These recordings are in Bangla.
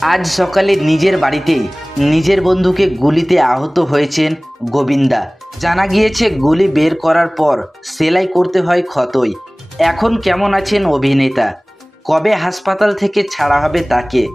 আজ সকালে নিজের বাড়িতেই নিজের বন্ধুকে গুলিতে আহত হয়েছেন গোবিন্দা। জানা গিয়েছে, গুলি বের করার পর সেলাই করতে হয় ক্ষতই। এখন কেমন আছেন অভিনেতা? কবে হাসপাতাল থেকে ছাড়া হবে তাকে?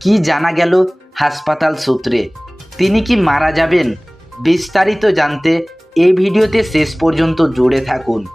কি জানা গেল হাসপাতাল সূত্রে? তিনি কি মারা যাবেন? বিস্তারিত জানতে এই ভিডিওতে শেষ পর্যন্ত জুড়ে থাকুন।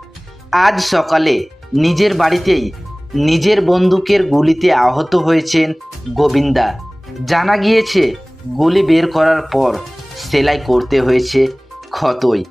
আজ সকালে নিজের বাড়িতেই নিজের বন্দুকের গুলিতে আহত হয়েছেন গোবিন্দা। জানা গিয়েছে, গুলি বের করার পর সেলাই করতে হয়েছে ক্ষতই।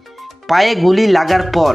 পায়ে গুলি লাগার পর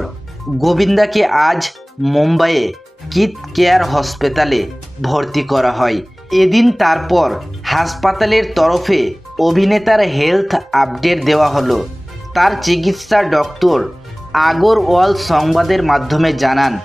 গোবিন্দাকে আজ মুম্বাইয়ে কিট কেয়ার হসপিটালে ভর্তি করা হয়। এদিন তারপর হাসপাতালের তরফে অভিনেতার হেলথ আপডেট দেওয়া হলো। তার চিকিৎসা ডক্টর আগরওয়াল সংবাদের মাধ্যমে জানান,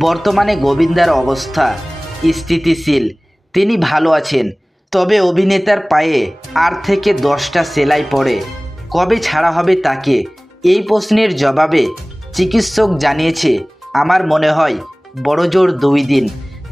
বর্তমানে গোবিন্দার অবস্থা স্থিতিশীল। তিনি ভালো আছেন, তবে অভিনেতার পায়ে আট থেকে দশটা সেলাই পড়ে। কবে ছাড়া হবে তাকে? এই প্রশ্নের জবাবে চিকিৎসক জানিয়েছে, আমার মনে হয় বড়জোর দুই দিন,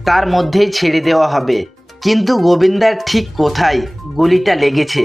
তার মধ্যেই ছেড়ে দেওয়া হবে। কিন্তু গোবিন্দার ঠিক কোথায় গুলিটা লেগেছে?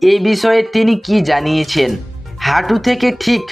এই বিষয়ে তিনি কি জানিয়েছেন? হাঁটু থেকে ঠিক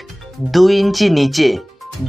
দুই ইঞ্চি নিচে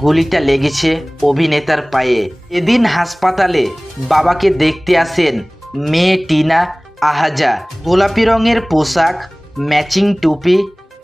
গুলিটা লেগেছে অভিনেতার পায়ে। এদিন হাসপাতালে বাবাকে দেখতে আসেন মেয়ে টিনা আহাজা। গোলাপি রঙের পোশাক ম্যাচিং টুপি,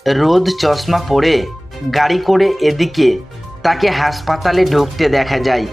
রোদ চশমা পরে গাড়ি করে এদিকে তাকে হাসপাতালে ঢুকতে দেখা যায়।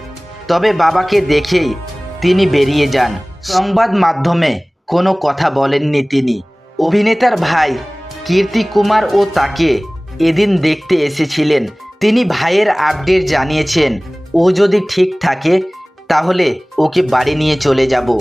তবে বাবাকে দেখেই তিনি বেরিয়ে যান। সংবাদ মাধ্যমে কোনো কথা বলেননি তিনি। অভিনেতার ভাই কীর্তি কুমার ও তাকে এদিন দেখতে এসেছিলেন। তিনি ভাইয়ের আপডেট জানিয়েছেন, ও যদি ঠিক থাকে, তাহলে ওকে বাড়ি নিয়ে চলে যাব।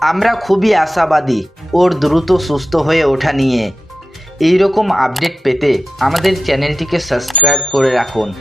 আমরা খুবই আশাবাদী ওর দ্রুত সুস্থ হয়ে ওঠা নিয়ে। এইরকম আপডেট পেতে আমাদের চ্যানেলটিকে সাবস্ক্রাইব করে রাখুন।